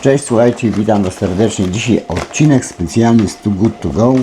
Cześć, słuchajcie, witam Was serdecznie. Dzisiaj odcinek specjalny z Too Good To Go,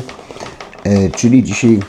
e, czyli dzisiaj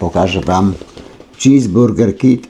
pokażę Wam Cheeseburger Kit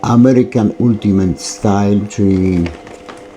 American Ultimate Style, czyli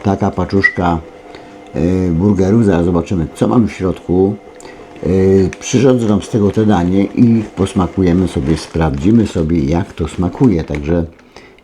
taka paczuszka e, burgeru. Zaraz zobaczymy, co mam w środku. E, Przyrządzę Wam z tego te danie i posmakujemy sobie, sprawdzimy sobie, jak to smakuje. Także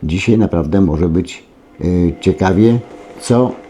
dzisiaj naprawdę może być e, ciekawie, co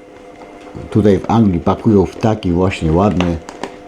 tutaj w Anglii pakują w taki właśnie ładne,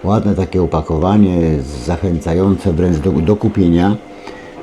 ładne takie opakowanie, zachęcające wręcz do, do kupienia.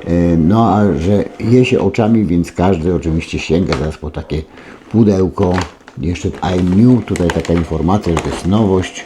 E, No a że je się oczami, więc każdy oczywiście sięga zaraz po takie pudełko. Jeszcze I'm new, tutaj taka informacja, że to jest nowość.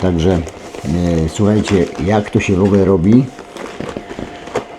Także e, słuchajcie, jak to się w ogóle robi.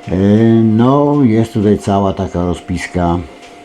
E, No, jest tutaj cała taka rozpiska.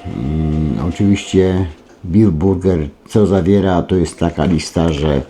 Mm, oczywiście Beef Burger, co zawiera, to jest taka lista, że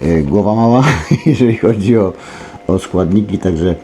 e, głowa mała, jeżeli chodzi o, o składniki, także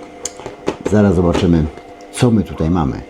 zaraz zobaczymy, co my tutaj mamy.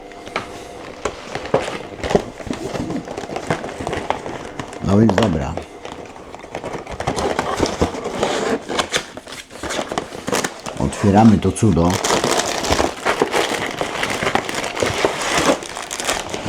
No więc dobra. Otwieramy to cudo.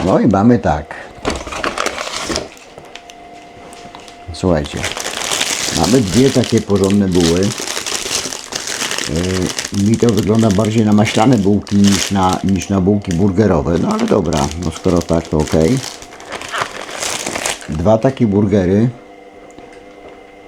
No i mamy tak. Słuchajcie, mamy dwie takie porządne buły. Yy, mi to wygląda bardziej na maślane bułki niż na, niż na bułki burgerowe. No ale dobra, no skoro tak to ok. Dwa takie burgery.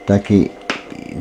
Taki,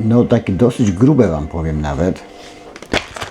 no takie dosyć grube wam powiem nawet.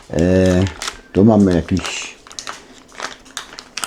Yy, tu mamy jakiś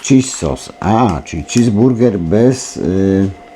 cheese sauce. A, czyli cheeseburger bez... Yy,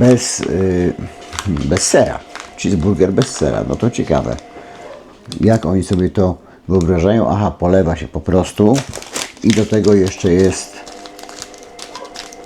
bez, y, bez sera. Cheeseburger bez sera. No to ciekawe. Jak oni sobie to wyobrażają? Aha, polewa się po prostu. I do tego jeszcze jest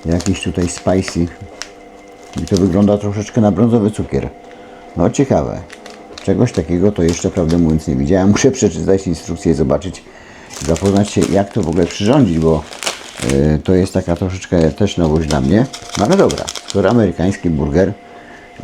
jakiś tutaj spicy. I to wygląda troszeczkę na brązowy cukier. No ciekawe. Czegoś takiego to jeszcze prawdę mówiąc nie widziałem. Muszę przeczytać instrukcję i zobaczyć, zapoznać się jak to w ogóle przyrządzić, bo y, to jest taka troszeczkę też nowość dla mnie. No ale dobra, skoro amerykański burger,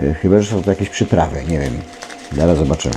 y, chyba, że są to jakieś przyprawy, nie wiem. Zaraz zobaczymy.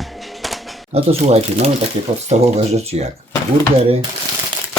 No to słuchajcie, mamy takie podstawowe rzeczy jak burgery,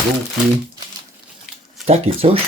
bułki, takie coś,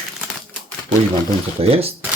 później Wam powiem co to jest,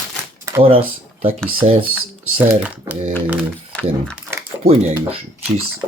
oraz taki ser, ser yy, w tym w płynie już cheese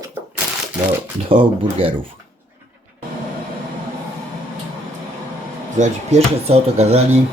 do, do burgerów. Słuchajcie, pierwsze co to kazali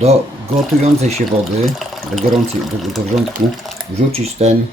do gotującej się wody, do gorącej, do, do wrzątku wrzucić ten,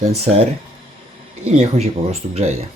ten ser i niech on się po prostu grzeje.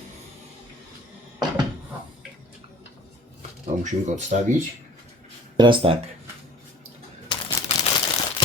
No, musimy go odstawić. Teraz tak.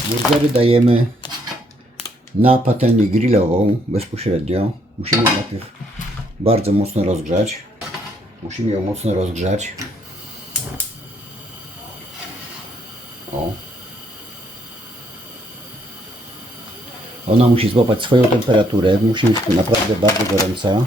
Burgery dajemy na patelnię grillową bezpośrednio. Musimy najpierw bardzo mocno rozgrzać. Musimy ją mocno rozgrzać. O. Ona musi złapać swoją temperaturę. Musi być naprawdę bardzo gorąca.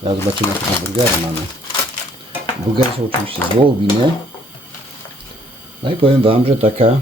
Teraz zobaczymy, jakie burgery mamy. Burgery są oczywiście z wołowiny. No i powiem Wam, że taka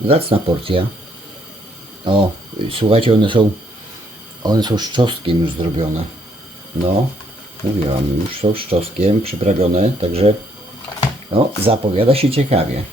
zacna porcja. O, słuchajcie, one są one są z już zrobione. No, mówię Wam, już są z czosnkiem przyprawione, także no, zapowiada się ciekawie.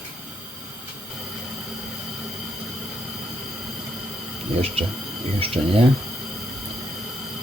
Jeszcze, jeszcze nie.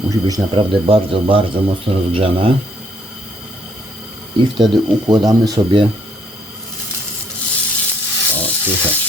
Musi być naprawdę bardzo, bardzo mocno rozgrzana. I wtedy układamy sobie. O, słychać.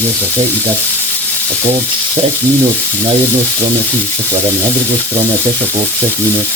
Jest ok i tak około 3 minut na jedną stronę, później przekładamy na drugą stronę, też około 3 minut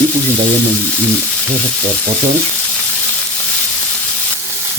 i później dajemy im troszeczkę odpocząć.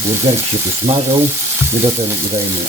Burgerki się tu smażą, my do tego dodajemy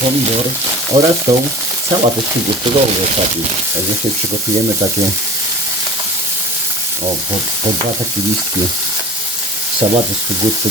pomidor oraz tą sałatę przygotową ostatnio. Także sobie przygotujemy takie o, po, po dwa takie listki sałaty z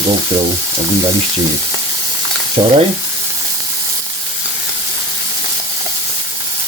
Too którą oglądaliście wczoraj.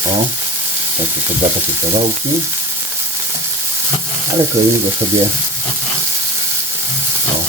O, takie, to dwa takie kawałki. Ale kroimy go sobie o,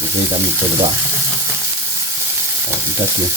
tutaj damy po dwa. O, i takie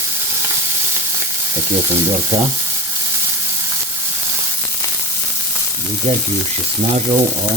takiego pomidorka. Burgerki już się smażą, o.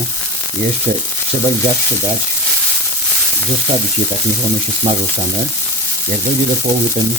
Jeszcze trzeba ich zawsze dać, zostawić je tak, niech one się smażą same. Jak dojdzie do połowy ten,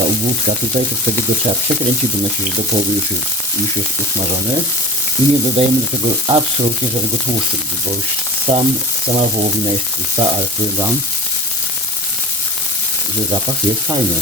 ta ubłódka tutaj, to wtedy go trzeba przekręcić, bo myślę, że do połowy już jest, już jest usmażony. I nie dodajemy do tego absolutnie żadnego tłuszczu, bo już sam, sama wołowina jest tłusta, ale powiem Wam, że zapach jest fajny.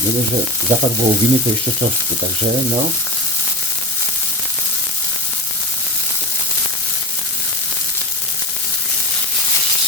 Nie że zapach wołowiny to jeszcze czosnku, także no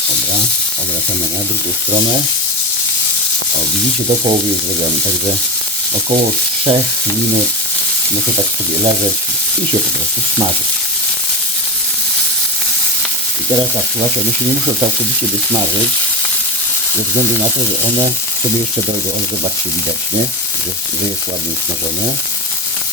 Dobra, obracamy na drugą stronę. O, widzicie, do połowy jest zrobiony, także około 3 minut muszę tak sobie leżeć i się po prostu smażyć. I teraz tak, słuchajcie, one się nie muszą całkowicie wysmażyć, ze względu na to, że one sobie jeszcze dojdą. O, zobaczcie, widać, nie? Że, że jest ładnie usmażone.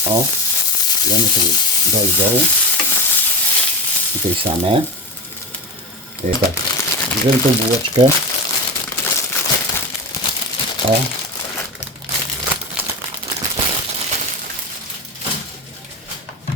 O, i one sobie dojdą. Tutaj same. E, tak, bierzemy tą bułeczkę. O.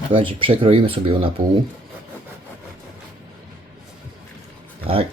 Słuchajcie, przekroimy sobie ją na pół. Tak.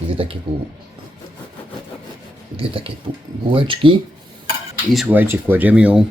Dwie takie pół. Dwie takie pół, bułeczki. I słuchajcie, kładziemy ją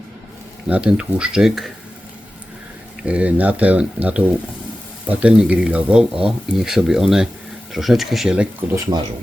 na ten tłuszczyk. yy, Na, tę, na tą patelnię grillową. O, i niech sobie one troszeczkę się lekko dosmażą.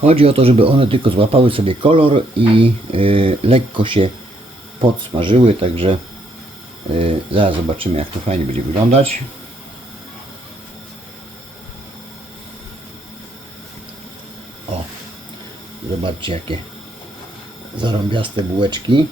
Chodzi o to, żeby one tylko złapały sobie kolor i yy, lekko się podsmażyły, także yy, zaraz zobaczymy jak to fajnie będzie wyglądać. O, zobaczcie jakie zarąbiaste bułeczki.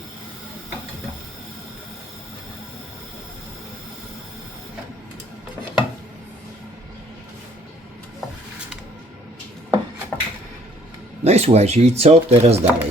Słuchajcie, i co teraz dalej?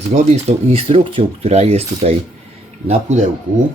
Zgodnie z tą instrukcją, która jest tutaj na pudełku,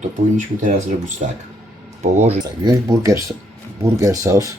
to powinniśmy teraz zrobić tak. Położyć, tak, wziąć burger, burger sos,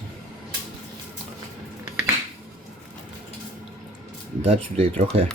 dać tutaj trochę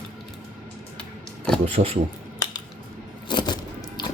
tego sosu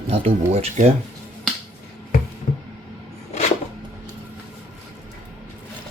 na tą bułeczkę.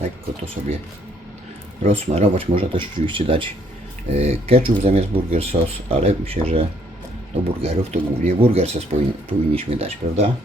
Lekko to sobie rozsmarować. Można też oczywiście dać e, ketchup zamiast burger sos, ale myślę, że do burgerów to głównie burger sos powin, powinniśmy dać, prawda?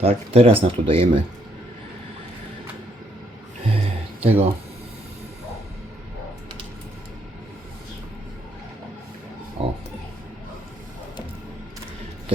Tak, teraz na to dajemy e, tego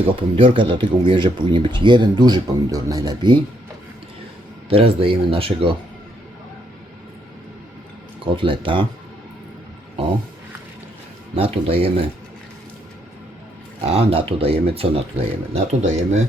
tego pomidorka, dlatego mówię, że powinien być jeden duży pomidor najlepiej. Teraz dajemy naszego kotleta. O. Na to dajemy a na to dajemy co na to dajemy? Na to dajemy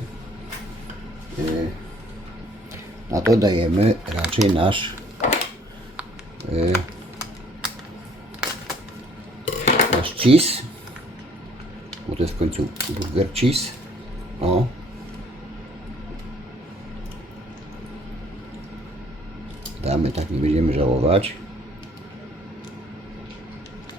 y, na to dajemy raczej nasz y, nasz cheese to jest w końcu burger cheese. O. Damy tak, nie będziemy żałować.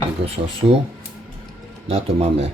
Tego sosu. Na to mamy.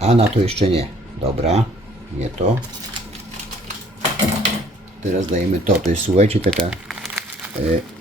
A na to jeszcze nie. Dobra, nie to. Teraz dajemy to. To jest, słuchajcie, taka e,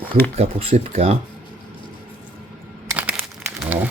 chrupka posypka o.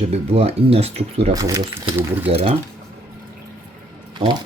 Żeby była inna struktura po prostu tego burgera. O.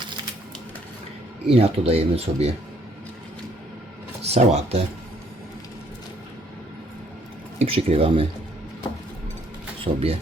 I na to dajemy sobie sałatę. I przykrywamy sobie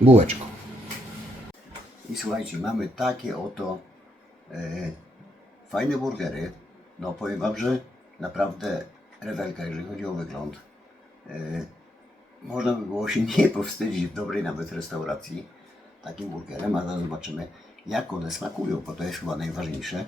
bułeczką. I słuchajcie, mamy takie oto e, fajne burgery. No powiem Wam, że naprawdę rewelka, jeżeli chodzi o wygląd. E, można by było się nie powstydzić w dobrej nawet restauracji takim burgerem, ale zobaczymy jak one smakują, bo to jest chyba najważniejsze.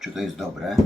Czy to jest dobre?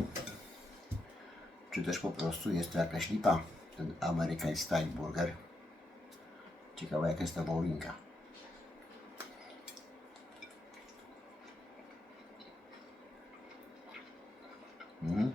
czy też po prostu jest to jakaś lipa, ten American Style Burger. Ciekawe jaka jest ta wołowinka. Mm.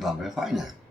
Wam, że fajne.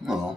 No.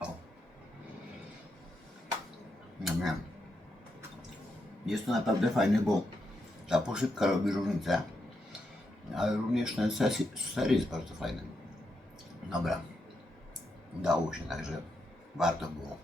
O. No wiem. Jest to naprawdę fajne, bo ta poszybka robi różnicę, ale również ten ser, ser jest bardzo fajny. Dobra. Udało się, także warto było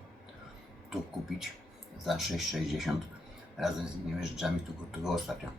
tu kupić za 6,60 razem z innymi rzeczami tu gotowe ostatnio.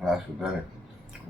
Raz super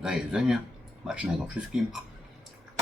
za jedzenie. Smacznego wszystkim.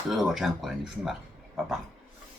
Do zobaczenia w kolejnych filmach. Pa, pa.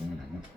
Mhm.